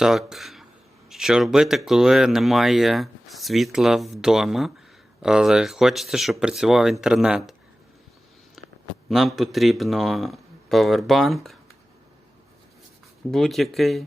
Так. Що робити, коли немає світла вдома, але хочеться, щоб працював інтернет? Нам потрібно павербанк будь-який.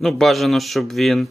Ну, бажано, щоб він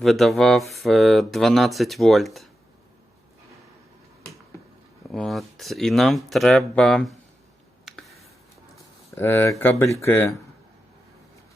видавав е, 12 вольт. От. І нам треба е, кабельки,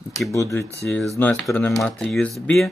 які будуть е, з одної сторони мати USB,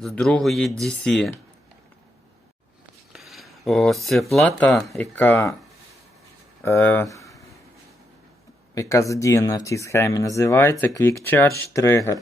з другої DC. Ось плата, яка, е, яка задіяна в цій схемі, називається Quick Charge Trigger.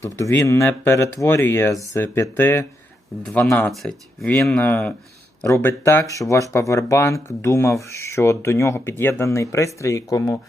Тобто він не перетворює з 5 в 12. Він е, робить так, щоб ваш павербанк думав, що до нього під'єднаний пристрій, якому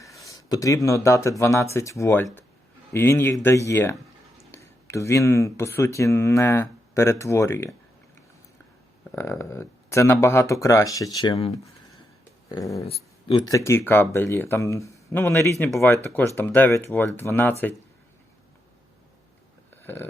потрібно дати 12 вольт. І він їх дає. То він, по суті, не перетворює. Е, Це набагато краще, ніж такі кабелі. Там, ну, вони різні бувають також, там 9 вольт, 12. Е,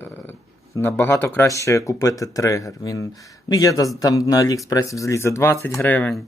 Набагато краще купити тригер. Він, ну, є там на Аліекспресі взагалі за 20 гривень,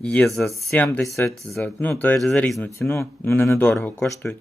є за 70, за, ну, то за різну ціну. Вони недорого коштують.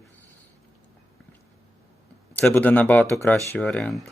Це буде набагато кращий варіант.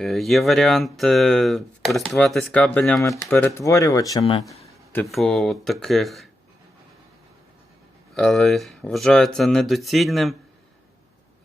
Е, Є варіант е, користуватись кабелями перетворювачами, типу таких. Але вважаю це недоцільним,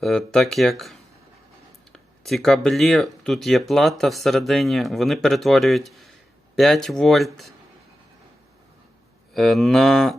е, так як ці кабелі, тут є плата всередині, вони перетворюють 5 вольт на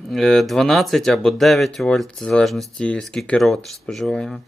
12 або 9 вольт, в залежності скільки ротор споживаємо.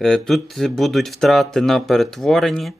Е, Тут будуть втрати на перетворенні.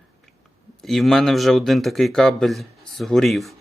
І в мене вже один такий кабель згорів.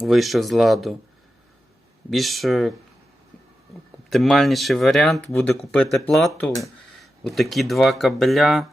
Вийшов з ладу. Більш е, оптимальніший варіант буде купити плату. Отакі два кабеля.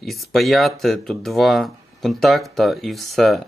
І спаяти тут два контакта і все.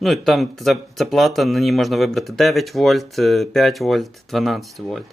Ну і там ця, плата, на ній можна вибрати 9 вольт, е, 5 вольт, 12 вольт.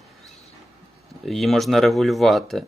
Її можна регулювати.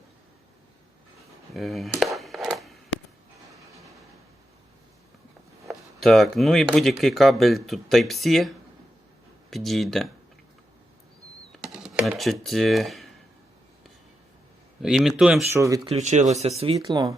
Е. Так, ну і будь-який кабель тут Type-C підійде. Значить, е, імітуємо, що відключилося світло.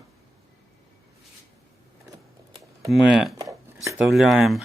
Ми вставляємо.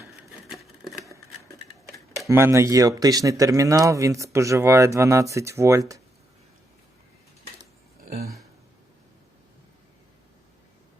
У мене є оптичний термінал, він споживає 12 вольт. Е.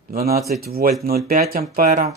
12 вольт 0,5 ампера.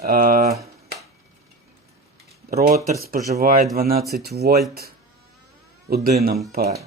Е, Роутер споживає 12 вольт 1 ампер.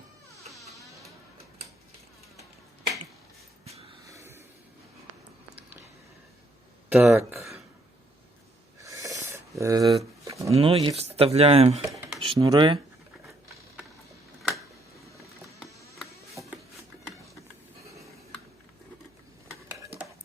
Так. Е, ну і вставляємо шнури.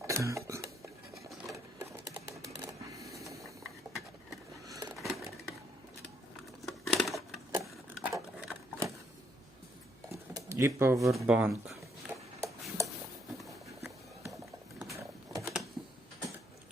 Так. Павербанк.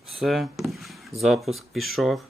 Все, запуск пішов.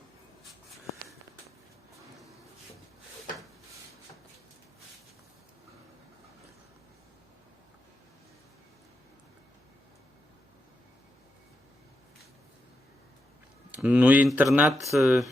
Ну, інтернет е,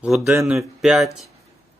години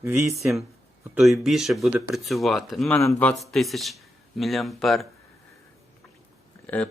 5-8, а то і більше буде працювати. У мене 20 тисяч мА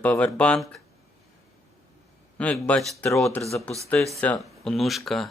павербанк. Ну, як бачите, роутер запустився, онушка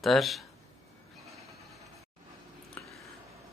теж.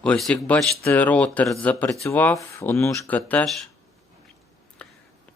Ось, як бачите, роутер запрацював, онушка теж.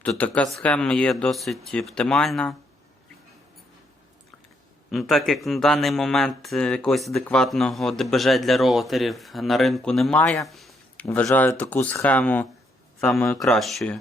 Тобто така схема є досить оптимальна. Ну, так як на даний момент е, якогось адекватного ДБЖ для роутерів на ринку немає, вважаю таку схему самою кращою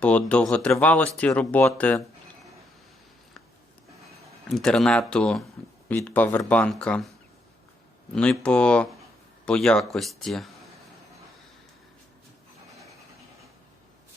по довготривалості роботи інтернету від павербанка. Ну і по, по якості.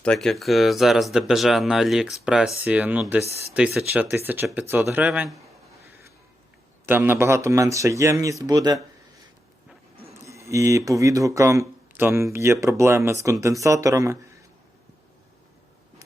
Так як е, зараз ДБЖ на Аліекспресі ну, десь 1000-1500 гривень. Там набагато менша ємність буде. І по відгукам там є проблеми з конденсаторами.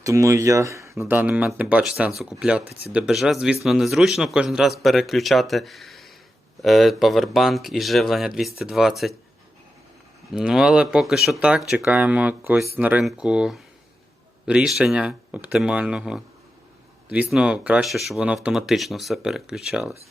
Тому я на даний момент не бачу сенсу купляти ці ДБЖ. Звісно, незручно кожен раз переключати е, павербанк і живлення 220. Ну, але поки що так, чекаємо якогось на ринку рішення оптимального. Звісно, краще, щоб воно автоматично все переключалось.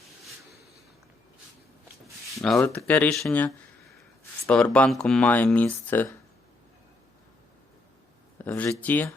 Але таке рішення з павербанком має місце в житті.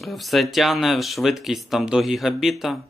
Все тяне, швидкість там до гігабіта.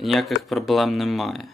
Ніяких проблем немає.